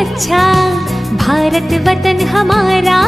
अच्छा भारत वतन हमारा,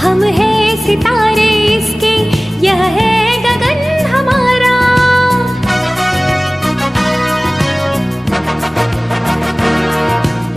हम है सितारे इसके, यह है गगन हमारा।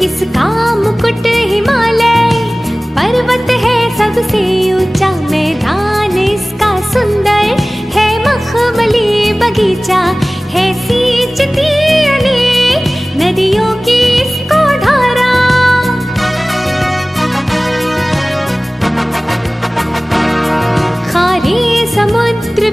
इसका मुकुट हिमालय, पर्वत है सबसे ऊँचा मैदान इसका सुंदर, है मखमली बगीचा, है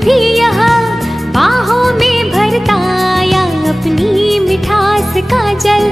भी यहाँ बाहों में भरता आया, अपनी मिठास का जल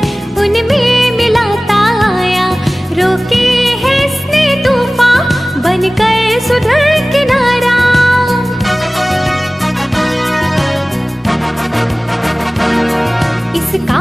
उनमें मिलाता आया। रोके है इसने तूफ़ान, बनकर सुधर किनारा। इसका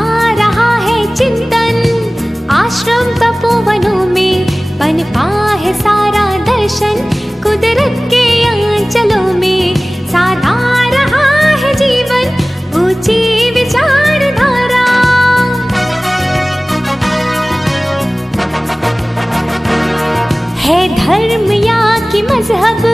धर्म या कि मज़हब।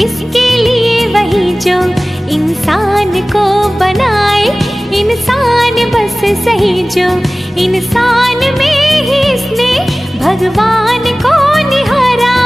इसके लिए वही जो इंसान को बनाए। इंसान बस सही जो इंसान में ही इसने भगवान को निहारा।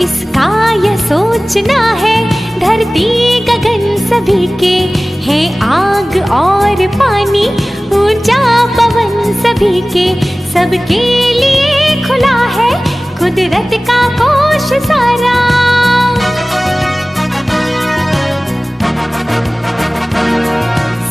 इसका यह सोचना है, धरती गगन सभी के है आग और पानी। ऊर्जा सभी के सबके लिए खुला है कुदरत का कोश सारा।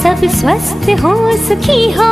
सब स्वस्थ हो, सुखी हो,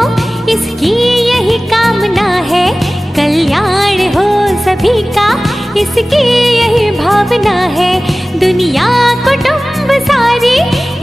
इसकी यही कामना है। कल्याण हो सभी का, इसकी यही भावना है। दुनिया कुटुंब सारी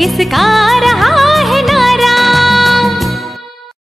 इसका